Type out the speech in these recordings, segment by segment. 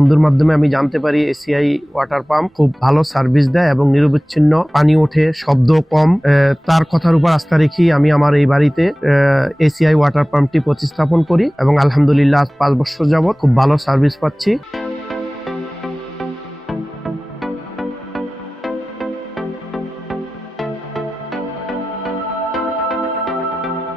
বন্ধুর মাধ্যমে আমি জানতে পারি এসিআই ওয়াটার পাম্প খুব ভালো সার্ভিস দেয় এবং নিরবিচ্ছিন্ন পানি ওঠে, শব্দ কম। তার কথার উপর আস্থা রেখি আমি আমার এই বাড়িতে এসিআই ওয়াটার পাম্পটি প্রতিস্থাপন করি এবং আলহামদুলিল্লাহ পাঁচ বছর যাবত খুব ভালো সার্ভিস পাচ্ছি।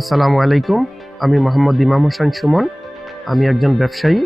আসসালামু আলাইকুম, আমি মোহাম্মদ ইমাম হোসেন সুমন। আমি একজন ব্যবসায়ী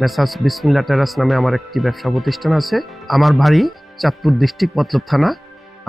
মেসাস বিসমিল্লা টেরাস নামে আমার একটি ব্যবসা প্রতিষ্ঠান আছে। আমার বাড়ি চাঁদপুর ডিস্ট্রিক্ট মতলব থানা।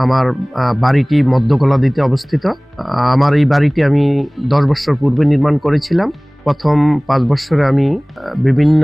আমার বাড়িটি মধ্যগলাদিতে অবস্থিত। আমার এই বাড়িটি আমি দশ বছর পূর্বে নির্মাণ করেছিলাম। প্রথম পাঁচ বছরে আমি বিভিন্ন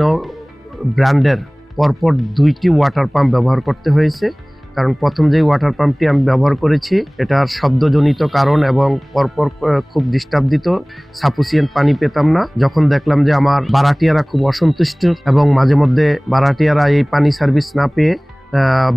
ব্র্যান্ডের পরপর দুইটি ওয়াটার পাম্প ব্যবহার করতে হয়েছে। কারণ প্রথম যে ওয়াটার পাম্পটি আমি ব্যবহার করেছি, এটার শব্দজনিত কারণ এবং পরপর খুব ডিস্টার্ব দিত, সাফিসিয়েন্ট পানি পেতাম না। যখন দেখলাম যে আমার বারাটিয়ারা খুব অসন্তুষ্ট এবং মাঝে মধ্যে বারাটিয়ারা এই পানি সার্ভিস না পেয়ে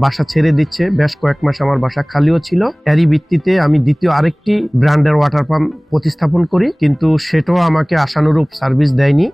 বাসা ছেড়ে দিচ্ছে। বেশ কয়েক মাস আমার বাসা খালিও ছিল। এরই ভিত্তিতে আমি দ্বিতীয় আরেকটি ব্র্যান্ডের ওয়াটার পাম্প প্রতিস্থাপন করি, কিন্তু সেটাও আমাকে আশানুরূপ সার্ভিস দেয়নি।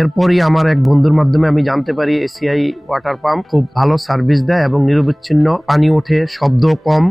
এরপরই আমার এক বন্ধুর মাধ্যমে আমি জানতে পারি এসিআই ওয়াটার পাম্প খুব ভালো সার্ভিস দেয় এবং নিরবিচ্ছিন্ন, পানি ওঠে, শব্দ কম।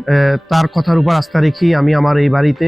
তার কথার উপর আস্থা রেখেই আমি আমার এই বাড়িতে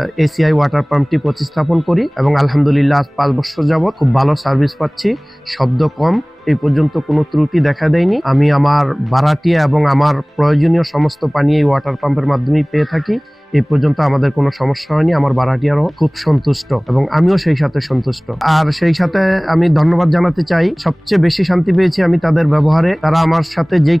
এসিআই ওয়াটার পাম্পটি প্রতিস্থাপন করি এবং আলহামদুলিল্লাহ পাঁচ বছর যাবত খুব ভালো সার্ভিস পাচ্ছি। শব্দ কম এই পর্যন্ত কোনো ত্রুটি দেখা দেয়নি। আমি আমার বারাটিয়া এবং আমার প্রয়োজনীয় সমস্ত পানি এই ওয়াটার পাম্পের মাধ্যমেই পেয়ে থাকি। এই পর্যন্ত আমাদের কোনো সমস্যা হয়নি। আমার বারাটিয়ারও খুব সন্তুষ্ট এবং আমিও সেই সাথে সন্তুষ্ট। আর সেই সাথে আমি ধন্যবাদ জানাতে চাই। সবচেয়ে বেশি শান্তি পেয়েছি আমি তাদের ব্যবহারে। তারা আমার সাথে যেই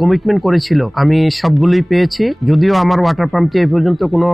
কমিটমেন্ট করেছিল, আমি সবগুলোই পেয়েছি। যদিও আমার ওয়াটার পাম্পটি এই পর্যন্ত কোনো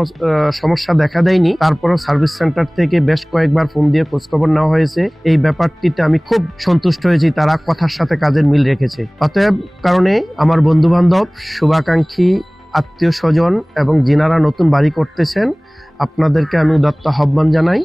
সমস্যা দেখা দেয়নি। তারপরও সার্ভিস সেন্টার থেকে বেশ কয়েকবার ফোন দিয়ে খোঁজখবর নেওয়া হয়েছে। এই ব্যাপারটিতে আমি খুব সন্তুষ্ট হয়েছি। তারা কথার সাথে কাজের মিল রেখেছে। অতএব কারণে আমার বন্ধু বান্ধব শুভাকাঙ্ক্ষী আত্মীয় স্বজন এবং যিনারা নতুন বাড়ি করতেছেন, আপনাদেরকে আমি উদাত্ত আহ্বান জানাই।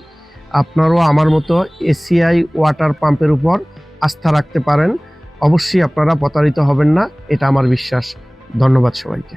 আপনারাও আমার মতো এসিআই ওয়াটার পাম্পের উপর আস্থা রাখতে পারেন। অবশ্যই আপনারা প্রতারিত হবেন না, এটা আমার বিশ্বাস। ধন্যবাদ সবাইকে।